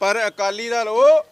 ਪਰ ਅਕਾਲੀ ਦਲ ਉਹ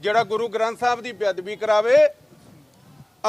ਜਿਹੜਾ ਗੁਰੂ ਗ੍ਰੰਥ ਸਾਹਿਬ ਦੀ ਬੇਅਦਬੀ ਕਰਾਵੇ,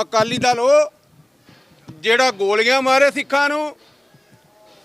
ਅਕਾਲੀ ਦਲ ਉਹ ਜਿਹੜਾ ਗੋਲੀਆਂ ਮਾਰੇ ਸਿੱਖਾਂ ਨੂੰ,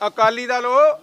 ਅਕਾਲੀ ਦਲ ਉਹ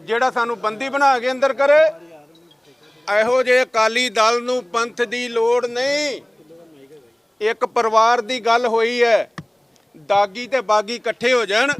ਜਿਹੜਾ ਸਾਨੂੰ ਬੰਦੀ ਬਣਾ ਕੇ ਅੰਦਰ ਕਰੇ, ਇਹੋ ਜਿਹੇ ਅਕਾਲੀ ਦਲ ਨੂੰ ਪੰਥ ਦੀ ਲੋੜ ਨਹੀਂ। ਇੱਕ ਪਰਿਵਾਰ ਦੀ ਗੱਲ ਹੋਈ ਹੈ, ਦਾਗੀ ਤੇ ਬਾਗੀ ਇਕੱਠੇ ਹੋ ਜਾਣ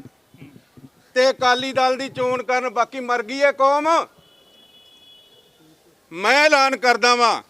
ਤੇ ਅਕਾਲੀ ਦਲ ਦੀ ਚੋਣ ਕਰਨ ਬਾਕੀ ਮਰ ਗਈ ਹੈ ਕੌਮ। ਮੈਂ ਐਲਾਨ ਕਰਦਾ ਵਾਂ,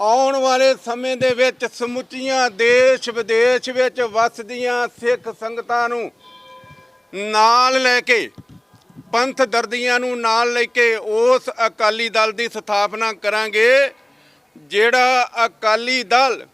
ਆਉਣ ਵਾਲੇ ਸਮੇਂ ਦੇ ਵਿੱਚ ਸਮੁੱਚੀਆਂ ਦੇਸ਼ ਵਿਦੇਸ਼ ਵਿੱਚ ਵਸਦੀਆਂ ਸਿੱਖ ਸੰਗਤਾਂ ਨੂੰ ਨਾਲ ਲੈ ਕੇ, ਪੰਥ ਦਰਦੀਆਂ ਨੂੰ ਨਾਲ ਲੈ ਕੇ ਉਸ ਅਕਾਲੀ ਦਲ ਦੀ ਸਥਾਪਨਾ ਕਰਾਂਗੇ, ਜਿਹੜਾ ਅਕਾਲੀ ਦਲ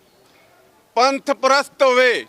ਪੰਥ ਪ੍ਰਸਤ ਹੋਵੇ,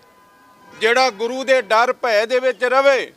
ਜਿਹੜਾ ਗੁਰੂ ਦੇ ਡਰ ਭੈ ਦੇ ਵਿੱਚ ਰਵੇ,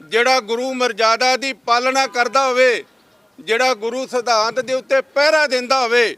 ਜਿਹੜਾ ਗੁਰੂ ਮਰਜ਼ਾਦਾ ਦੀ ਪਾਲਣਾ ਕਰਦਾ ਹੋਵੇ ਜਿਹੜਾ ਗੁਰੂ ਸਿਧਾਂਤ ਦੇ ਉੱਤੇ ਪਹਿਰਾ ਦਿੰਦਾ ਹੋਵੇ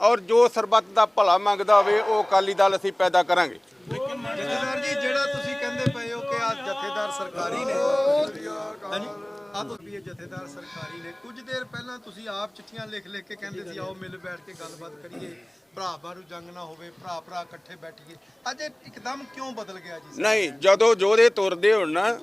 ਔਰ ਜੋ ਸਰਬੱਤ ਦਾ ਭਲਾ ਮੰਗਦਾ ਹੋਵੇ ਉਹ ਅਕਾਲੀ ਦਲ ਅਸੀਂ ਪੈਦਾ ਕਰਾਂਗੇ। ਜਥੇਦਾਰ ਜੀ ਜਿਹੜਾ ਤੁਸੀਂ ਕਹਿੰਦੇ ਪਏ ਹੋ ਕਿ ਆ ਜਥੇਦਾਰ ਸਰਕਾਰੀ ਨੇ ਹਾਂਜੀ? ਆ ਤੁਸੀਂ ਵੀ ਇਹ ਜਥੇਦਾਰ ਸਰਕਾਰੀ ਨੇ। ਕੁਝ ਦੇਰ ਪਹਿਲਾਂ ਤੁਸੀਂ ਆਪ ਚਿੱਠੀਆਂ ਲਿਖ ਲਿਖ ਕੇ ਕਹਿੰਦੇ ਸੀ ਆਓ ਮਿਲ ਬੈਠ ਕੇ ਗੱਲਬਾਤ ਕਰੀਏ ਭਰਾ ਬਾਰੂ ਜੰਗ ਨਾ ਹੋਵੇ ਭਰਾ ਭਰਾ ਇਕੱਠੇ ਬੈਠੀਏ। ਅੱਜ ਇਹ ਇੱਕਦਮ ਕਿਉਂ ਬਦਲ ਗਿਆ ਜੀ? ਨਹੀਂ ਜਦੋਂ ਜੋਧੇ ਤੁਰਦੇ ਹੋਣ ਨਾ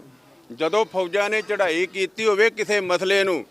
ਜਦੋਂ ਫੌਜਾਂ ਨੇ ਚੜ੍ਹਾਈ ਕੀਤੀ ਹੋਵੇ ਕਿਸੇ ਮਸਲੇ ਨੂੰ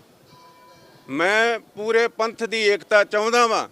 ਮੈਂ ਪੂਰੇ ਪੰਥ ਦੀ ਏਕਤਾ ਚਾਹੁੰਦਾ ਵਾਂ,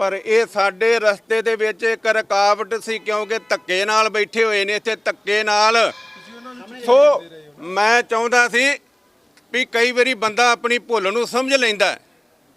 ਪਰ ਇਹ ਸਾਡੇ ਰਸਤੇ ਦੇ ਵਿੱਚ ਇੱਕ ਰੁਕਾਵਟ ਸੀ ਕਿਉਂਕਿ ਧੱਕੇ ਨਾਲ ਬੈਠੇ ਹੋਏ ਨੇ ਇੱਥੇ, ਧੱਕੇ ਨਾਲ। ਸੋ ਮੈਂ ਚਾਹੁੰਦਾ ਸੀ ਵੀ ਕਈ ਵਾਰੀ ਬੰਦਾ ਆਪਣੀ ਭੁੱਲ ਨੂੰ ਸਮਝ ਲੈਂਦਾ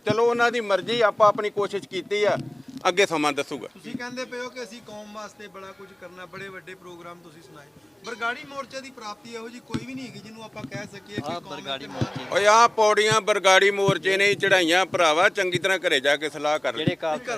ਚਲੋ ਉਹਨਾਂ ਦੀ ਮਰਜ਼ੀ, ਆਪਾਂ ਆਪਣੀ ਕੋਸ਼ਿਸ਼ ਕੀਤੀ ਆ। ਅੱਗੇ ਸਮਾਂ ਦੱਸੂਗਾ। ਤੁਸੀਂ ਕਹਿੰਦੇ ਪਏ ਹੋ ਕਿ ਅਸੀਂ ਕੌਮ ਵਾਸਤੇ ਬੜਾ ਕੁਝ ਕਰਨਾ ਬੜੇ ਵੱਡੇ ਪ੍ਰੋਗਰਾਮ ਤੁਸੀਂ ਸੁਣਾਏ। ਬਰਗਾੜੀ ਮੋਰਚੇ ਦੀ ਪ੍ਰਾਪਤੀ ਇਹੋ ਜੀ ਕੋਈ ਵੀ ਨਹੀਂ ਹੈਗੀ ਜਿਹਨੂੰ ਆਪਾਂ ਕਹਿ ਸਕੀਏ ਕਿ ਕੌਮ ਬਰਗਾੜੀ ਮੋਰਚੇ ਓਏ ਆ ਪੌੜੀਆਂ ਬਰਗਾੜੀ ਮੋਰਚੇ ਨੇ ਚੜਾਈਆਂ ਭਰਾਵਾ ਚੰਗੀ ਤਰ੍ਹਾਂ ਘਰੇ ਜਾ ਕੇ ਸਲਾਹ ਕਰ ਲੈ ਘਰੇ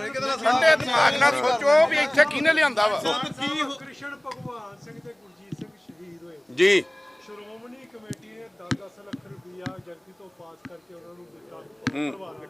ਕਿਦਾਂ ਠੰਡੇ ਦਿਮਾਗ ਨਾਲ ਸੋਚੋ ਵੀ ਇੱਥੇ ਕਿਹਨੇ ਲਿਆਂਦਾ ਵਾ। ਕੀ ਹੋ- ਕ੍ਰਿਸ਼ਨ ਭਗਵਾਨ ਸਿੰਘ ਤੇ ਗੁਰਜੀਤ ਸਿੰਘ ਸ਼ਹੀਦ ਹੋਏ। ਜੀ ਸ਼੍ਰੋਮਣੀ ਕਮੇਟੀ ਨੇ 10-10 ਲੱਖ ਰੁਪਈਆ ਜਗਤੀ ਤੋਂ ਪਾਸ ਕਰਕੇ ਉਹਨਾਂ ਨੂੰ ਦਿੱਤਾ। ਪਰਿਵਾਰ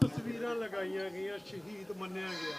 ਤਸਵੀਰਾਂ ਲਗਾਈਆਂ ਗਈਆਂ ਸ਼ਹੀਦ ਮੰਨਿਆ ਗਿਆ।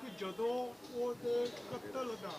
ਕਿ ਜਦੋਂ ਉਹ ਤੇ ਕਤਲ ਦਾ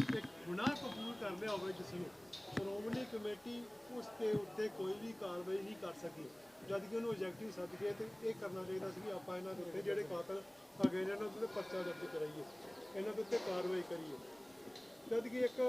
ਇੱਕ ਗੁਨਾਹ ਕਬੂਲ ਕਰ ਲਿਆ ਹੋਵੇ ਜਿਸ ਨੂੰ ਸ਼੍ਰੋਮਣੀ ਕਮੇਟੀ ਉਸ ਦੇ ਉੱਤੇ ਕੋਈ ਵੀ ਕਾਰਵਾਈ ਨਹੀਂ ਕਰ ਸਕੀ ਜਦ ਕਿ ਉਹਨੂੰ ਐਗਜ਼ੈਕਟਿਵ ਸੱਦ ਕੇ ਤੇ ਇਹ ਕਰਨਾ ਚਾਹੀਦਾ ਸੀ ਵੀ ਆਪਾਂ ਇਹਨਾਂ ਦੇ ਉੱਤੇ ਜਿਹੜੇ ਕਾਤਲ ਹੈਗੇ ਨੇ ਇਹਨਾਂ ਦੇ ਉੱਤੇ ਪਰਚਾ ਦਰਜ ਕਰਾਈਏ ਇਹਨਾਂ ਦੇ ਉੱਤੇ ਕਾਰਵਾਈ ਕਰੀਏ। ਜਦ ਕਿ ਇੱਕ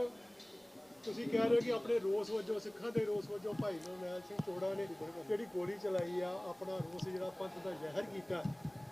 ਤੁਸੀਂ ਕਹਿ ਰਹੇ ਹੋ ਕਿ ਆਪਣੇ ਰੋਸ ਵਜੋਂ ਸਿੱਖਾਂ ਦੇ ਰੋਸ ਵਜੋਂ ਭਾਈ ਜਰਨੈਲ ਸਿੰਘ ਚੋੜਾ ਨੇ ਜਿਹੜੀ ਗੋਲੀ ਚਲਾਈ ਆ ਆਪਣਾ ਰੋਸ ਜਿਹੜਾ ਪੰਥ ਦਾ ਜ਼ਹਿਰ ਕੀਤਾ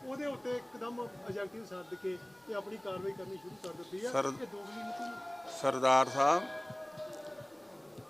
ਉਹਦੇ ਉੱਤੇ ਇੱਕਦਮ ਐਜੈਕਟਿਵ ਸੱਦ ਕੇ ਤੇ ਆਪਣੀ ਕਾਰਵਾਈ ਕਰਨੀ ਸ਼ੁਰੂ ਕਰ ਦਿੱਤੀ ਆ। ਇਹ ਦੋਗਲੀ ਨੀਤੀ। ਸਰਦਾਰ ਸਾਹਿਬ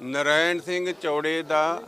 ਨਰੈਣ ਸਿੰਘ ਚੌੜੇ ਦਾ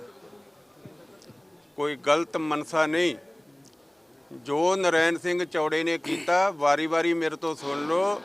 ਕੋਈ ਗਲਤ ਮਨਸਾ ਨਹੀਂ। ਜੋ ਨਰੈਣ ਸਿੰਘ ਚੌੜੇ ਨੇ ਕੀਤਾ ਵਾਰੀ-ਵਾਰੀ ਮੇਰੇ ਤੋਂ ਸੁਣ ਲਓ।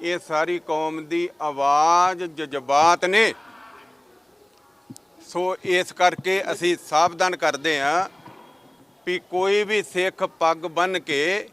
ਇਹ ਸਾਰੀ ਕੌਮ ਦੀ ਆਵਾਜ਼ ਜਜ਼ਬਾਤ ਨੇ। ਸੋ ਇਸ ਕਰਕੇ ਅਸੀਂ ਸਾਵਧਾਨ ਕਰਦੇ ਹਾਂ ਵੀ ਕੋਈ ਵੀ ਸਿੱਖ ਪੱਗ ਬੰਨ ਕੇ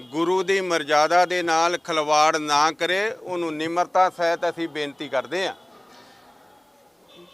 ਗੁਰੂ ਦੀ ਮਰਜ਼ਾਦਾ ਦੇ ਨਾਲ ਖਲਵਾੜ ਨਾ ਕਰੇ, ਉਹਨੂੰ ਨਿਮਰਤਾ ਸਹਿਤ ਅਸੀਂ ਬੇਨਤੀ ਕਰਦੇ ਹਾਂ।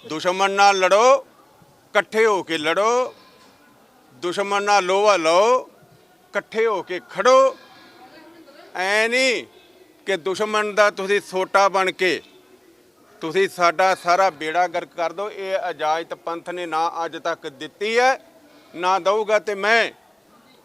ਦੁਸ਼ਮਣ ਨਾਲ ਲੜੋ, ਇਕੱਠੇ ਹੋ ਕੇ ਲੜੋ, ਦੁਸ਼ਮਣ ਨਾਲ ਲੋਹਾ ਲਓ, ਇਕੱਠੇ ਹੋ ਕੇ ਖੜੋ। ਐ ਨਹੀਂ ਕਿ ਦੁਸ਼ਮਣ ਦਾ ਤੁਸੀਂ ਸੋਟਾ ਬਣ ਕੇ ਤੁਸੀਂ ਸਾਡਾ ਸਾਰਾ ਬੇੜਾ ਗਰਕ ਕਰ ਦਿਓ। ਇਹ ਇਜਾਜ਼ਤ ਪੰਥ ਨੇ ਨਾ ਅੱਜ ਤੱਕ ਦਿੱਤੀ ਹੈ, ਨਾ ਦਊਗਾ ਤੇ ਮੈਂ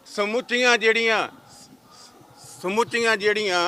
ਸਮੁੱਚੀਆਂ ਜਿਹੜੀਆਂ ਸਮੁੱਚੀਆਂ ਜਿਹੜੀਆਂ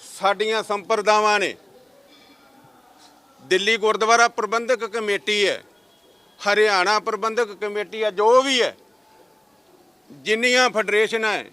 ਸਾਡੀਆਂ ਸੰਪਰਦਾਵਾਂ ਨੇ, ਦਿੱਲੀ ਗੁਰਦੁਆਰਾ ਪ੍ਰਬੰਧਕ ਕਮੇਟੀ ਹੈ, ਹਰਿਆਣਾ ਪ੍ਰਬੰਧਕ ਕਮੇਟੀ ਹੈ, ਜੋ ਵੀ ਹੈ, ਜਿੰਨੀਆਂ ਫੈਡਰੇਸ਼ਨਾਂ ਹੈ,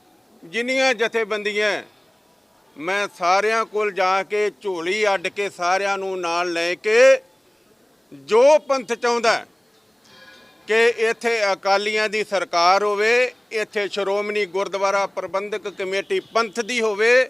ਜਿੰਨੀਆਂ ਜਥੇਬੰਦੀਆਂ ਮੈਂ ਸਾਰਿਆਂ ਕੋਲ ਜਾ ਕੇ ਝੋਲੀ ਅੱਡ ਕੇ ਸਾਰਿਆਂ ਨੂੰ ਨਾਲ ਲੈ ਕੇ ਜੋ ਪੰਥ ਚਾਹੁੰਦਾ ਕਿ ਇੱਥੇ ਅਕਾਲੀਆਂ ਦੀ ਸਰਕਾਰ ਹੋਵੇ, ਇੱਥੇ ਸ਼੍ਰੋਮਣੀ ਗੁਰਦੁਆਰਾ ਪ੍ਰਬੰਧਕ ਕਮੇਟੀ ਪੰਥ ਦੀ ਹੋਵੇ,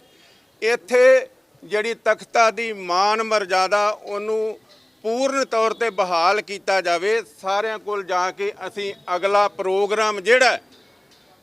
ਇੱਥੇ ਜਿਹੜੀ ਤਖਤਾ ਦੀ ਮਾਨ ਮਰਜ਼ਾਦਾ ਉਹਨੂੰ ਪੂਰਨ ਤੌਰ ਤੇ ਬਹਾਲ ਕੀਤਾ ਜਾਵੇ, ਸਾਰਿਆਂ ਕੋਲ ਜਾ ਕੇ ਅਸੀਂ ਅਗਲਾ ਪ੍ਰੋਗਰਾਮ ਜਿਹੜਾ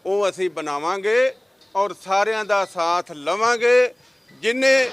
ਉਹ ਅਸੀਂ ਬਣਾਵਾਂਗੇ। ਔਰ ਸਾਰਿਆਂ ਦਾ ਸਾਥ ਲਵਾਂਗੇ, ਜਿਨੇ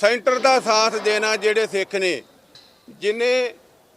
ਸੈਂਟਰ ਦਾ ਸਾਥ ਦੇਣਾ ਜਿਹੜੇ ਸਿੱਖ ਨੇ, ਜਿਨੇ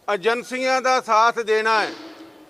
ਏਜੰਸੀਆਂ ਦਾ ਸਾਥ ਦੇਣਾ ਹੈ,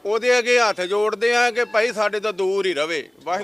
ਉਹਦੇ ਅੱਗੇ ਹੱਥ ਜੋੜਦੇ ਆ ਕਿ ਭਾਈ ਸਾਡੇ ਤੋਂ ਦੂਰ ਹੀ ਰਵੇ। ਵਾਹਿਗੁਰੂ